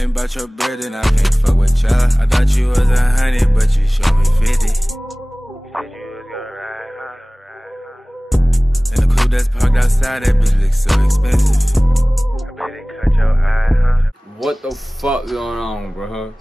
Ain't about your bread and I can't fuck with ya. I thought you was a hundred, but you showed me fifty. And the coupe that's parked outside, that bitch looks so expensive. What the fuck going on, bro?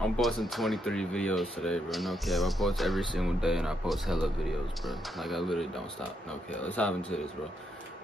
I'm posting 23 videos today, bro. No cap. I post every single day and I post hella videos, bro. Like, I literally don't stop. No cap. Let's hop into this, bro.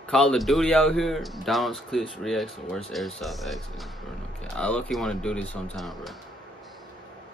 Call of Duty out here. Domsclips, reacts, the worst airsoft accidents, bro. No cap. I look, he want to do this sometime, bro.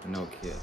No cap.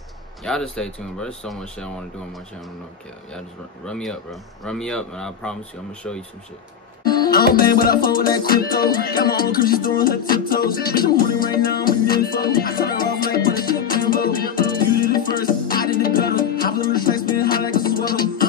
Y'all just stay tuned, bro. There's so much shit I want to do on my channel. No cap. Y'all just run, run me up, bro. Run me up, and I promise you, I'm going to show you some shit. I don't bang, but I fuck with that crypto. Got my own crib, she's throwing her tiptoes. Bitch, I'm horny right now, I'm in info. I turn her off like, but it's shit Rambo. You did it first, I did it better. Hop on the track, spin high like a sweater.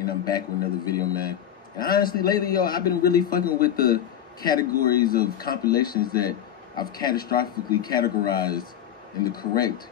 And I'm back with another video, man. And honestly, lately, yo, I've been really fucking with the categories of compilations that I've catastrophically categorized in the correct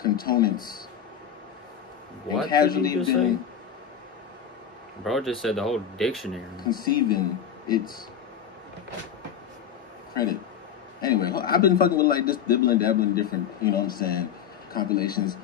components. What and did you just say? Bro just said the whole dictionary. conceiving its credit. Anyway, I've been fucking with like just dibbling, dabbling different, you know what I'm saying, compilations.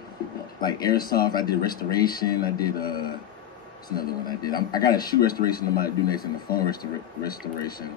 Like airsoft, I did restoration. I did uh, what's another one I did? I'm, I got a shoe restoration. I might do next, and the phone restora- restoration.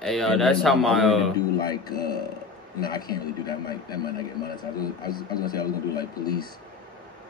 Hey, uh, And that's then, how my, I wanted uh, to do like uh, no, I can't really do that. Might that might not get monetized. I was, I was, I was gonna say I was gonna do like police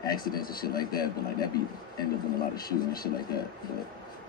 accidents and shit like that, but like that'd be end up in a lot of shooting and shit like that. But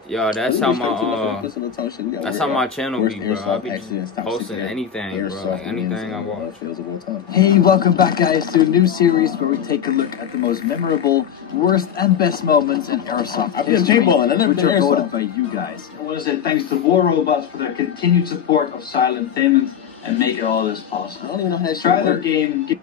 yo, that's how my, straight to the uh, pistol talk shit. We got that's how my channel be, bro. I be just accidents, top posting anything, bro. Like, anything I and, watch. fails of all time. Hey, welcome back, guys, to a new series where we take a look at the most memorable, worst, and best moments in airsoft I've history, paintballing, which are voted by you guys. I want to say thanks to War Robots for their continued support of Silent Payment and making all this I possible. don't even know how that shit Try their work. game. Get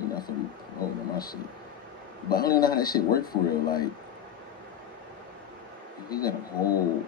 You oh my shit. But I don't even know how that shit work for real. Like, he got a whole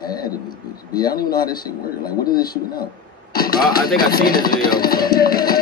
ad in this bitch. But yeah, I don't even know how that shit work. Like, what is it shooting out? I, I think I've seen this video before.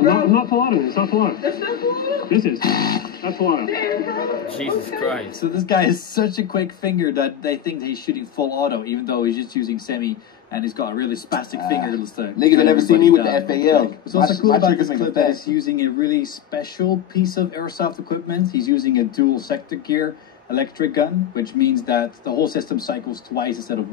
No, not Polano. It's not Polano. This is. That's Polano. Jesus Christ. So this guy has such a quick finger that they think he's shooting full auto, even though he's just using semi, and he's got a really spastic Ah, finger. that's to niggas cut never seen me with the FAL. What's also My- cool my about this clip it that he's using a really special piece of airsoft equipment. He's using a dual sector gear electric gun, which means that the whole system cycles twice instead of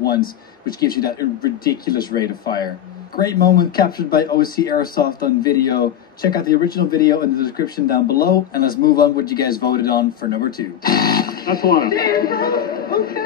once, which gives you that ridiculous rate of fire. Great moment captured by OC Airsoft on video. Check out the original video in the description down below, and let's move on what you guys voted on for number two. That's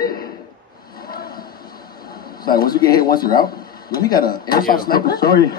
Polano. Sorry, once you get hit, once you're out. Then he got an airsoft Yeah. sniper. Sorry.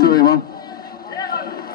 Sorry, man.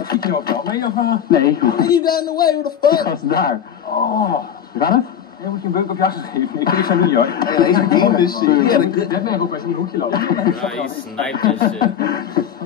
Nee, Nigga, you got in the way. What the fuck? dat is daar. Oh. Gaat het? Je moet je een beuk op je achter geven. Ik niks aan doen, joh. Hey, like, he game this shit. He had a good. Net ben ik ook eens in een hoekje lopen. Nah, he sniped this shit.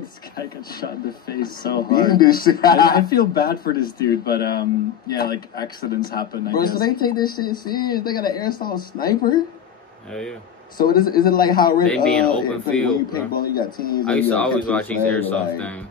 This guy got shot in the face so Game hard. this shit. I, I feel bad for this dude, but um, yeah, like accidents happen. I Bro, guess. so they take this shit serious. They got an airsoft sniper. Hell yeah. So it is, is it like how They be in uh, open field, when you bro. paintball, you got teams. I used to always capture watch these flag, airsoft like, things.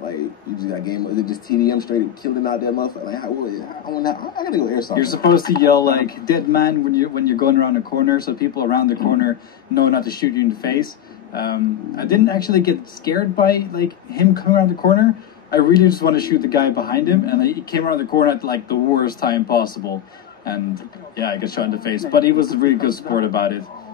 Like you just got game. Is it just TDM straight killing out that motherfucker? Like how? What, I want. I gotta go airsoft. You're supposed to yell like "dead man" when you when you're going around a corner, so people around the corner know not to shoot you in the face. Um, I didn't actually get scared by like him coming around the corner. I really just want to shoot the guy behind him, and he came around the corner at like the worst time possible. And yeah, I got shot in the face, but he was a really good sport about it.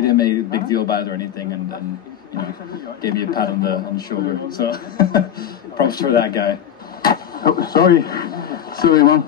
He didn't make a big deal about it or anything, and, and you know, gave me a pat on the on the shoulder. So props for that guy. Oh, sorry. Sorry, man.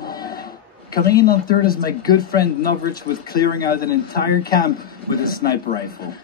Coming in on third is my good friend Novritsch with clearing out an entire camp with a sniper rifle.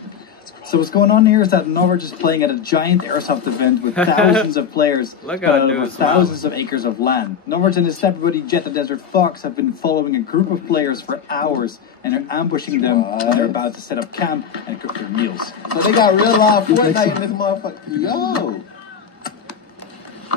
So what's going on here is that Novritsch is playing at a giant airsoft event with thousands of players Look how spread dude over thousands of acres of land. Novritsch and his step buddy Jet the Desert Fox have been following a group of players for hours and are ambushing them when they're about to set up camp and cook their meals. So they got real live Fortnite in this motherfucker. Yo,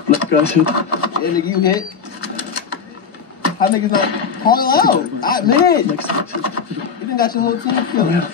Look, guys. yeah, nigga, you hit. I think it's not call out? I man, you done got your whole team killed.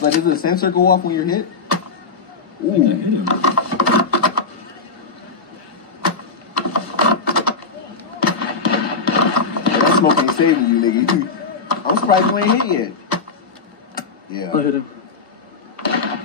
Like, does the sensor go off when you're hit? Ooh. I hit him. That smoke ain't saving you, nigga. I'm surprised you ain't hit yet. Yeah. I hit him.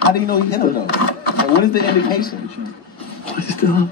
How do you know he hit him though? Like, what is the indication? What's up.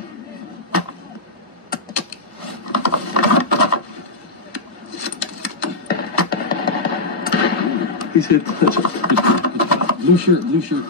He's hit. That's right. Blue shirt, blue shirt.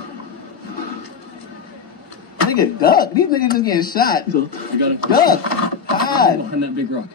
Nigga, duck. These niggas just getting shot. He's up. I got it. Duck. Hide. Behind that big rock.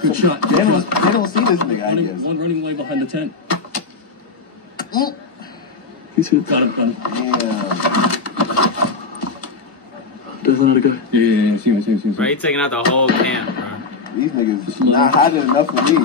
Good shot. Good They don't, they don't see this nigga, I guess. one running away behind the tent. Mm. He's hit. Got him, got him. Damn. There's another guy. Yeah, yeah, yeah. See him, see him, see him. Bro, he taking out the whole camp, bro. These niggas not hiding enough for me.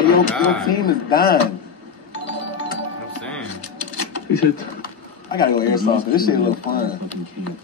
Hey, your, your team is dying. I'm saying. He's hit. I gotta go airsoft. Mm-hmm. This shit look fun. Fucking kid.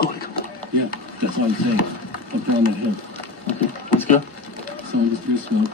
Oh, he come on. Yeah, that's what I'm saying. Up there on that hill. Okay, let's go. Someone just threw smoke.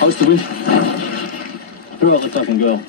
How's the wind? Throw out the fucking girl.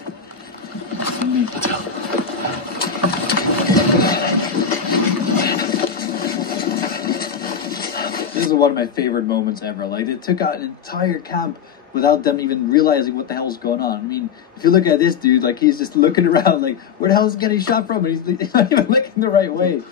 This is one of my favorite moments ever. Like they took out an entire camp without them even realizing what the hell's going on. I mean, if you look at this dude, like he's just looking around, like where the hell is he getting shot from? And he's, he's not even looking the right way.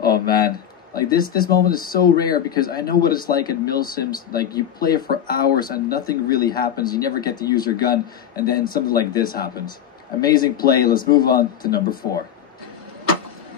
Oh man, like this this moment is so rare because I know what it's like in MilSims. Like you play for hours and nothing really happens. You never get to use your gun, and then something like this happens. Amazing play. Let's move on to number four.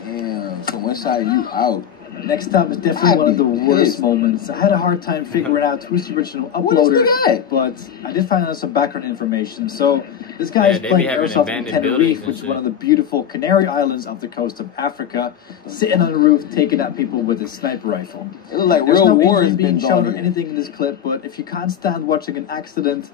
Damn. So one shot you out. Next up is definitely I'd one of the worst pissed. moments. I had a hard time figuring out who's the original What is uploader, the guy? but I did find out some background information. So this guy Yeah, is playing having airsoft in Tenerife, which is one of the beautiful Canary Islands off the coast of Africa, sitting on the roof taking out people with his sniper rifle. It look like There's real no war Indian has being been shown or anything in this clip, but if you can't stand watching an accident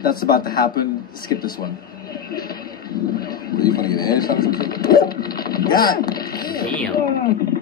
that's about to happen, skip this one. Are you gonna get a headshot or something? God Damn.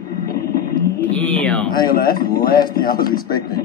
Damn. I ain't that's the last thing I was expecting.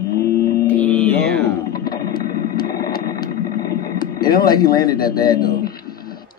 Damn. It don't like he landed that bad though.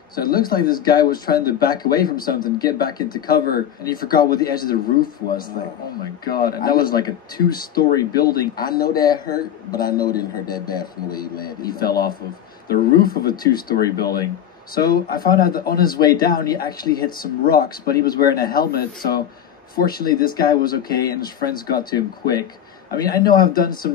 So it looks like this guy was trying to back away from something, get back into cover, and he forgot what the edge of the roof was. Like, oh my god! And that was like a two-story building. I know that hurt, but I know it didn't hurt that bad from the way he landed. He fell off of the roof of a two-story building. So I found out that on his way down, he actually hit some rocks, but he was wearing a helmet. So fortunately, this guy was okay, and his friends got to him quick. I mean, I know I've done some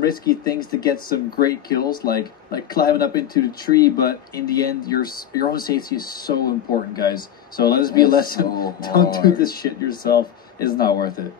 risky things to get some great kills, like like climbing up into the tree, but in the end, your your own safety is so important, guys. So let this be a lesson: so don't do this shit yourself. It's not worth it.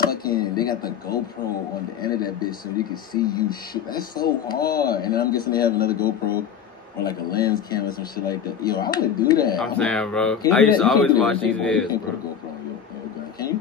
Fucking they got the GoPro on the end of that bitch so you can see you shoot. That's so hard. And I'm guessing they have another GoPro or like a lens camera or some shit like that. Yo, I would do that. I'm saying, bro. I used to always can't do that watch these your videos, bro. Can you?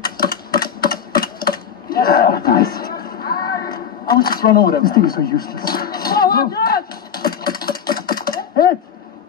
Yeah, nice. I was just run over them. This thing is so useless. Hit!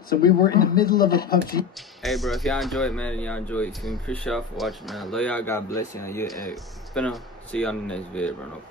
So we were in the middle of a PUBG Hey, bro, if y'all enjoyed, man, and y'all enjoyed, it, feel me? appreciate y'all for watching, man. I love y'all. God bless y'all. Yeah, hey, finna see y'all in the next video, bro.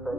No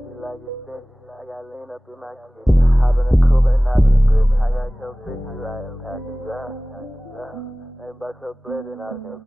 cap. I got lean up in my shit. Hop in the coupe and not in the grip. I got your bitch riding passenger. Yeah. Ain't about your bread and I can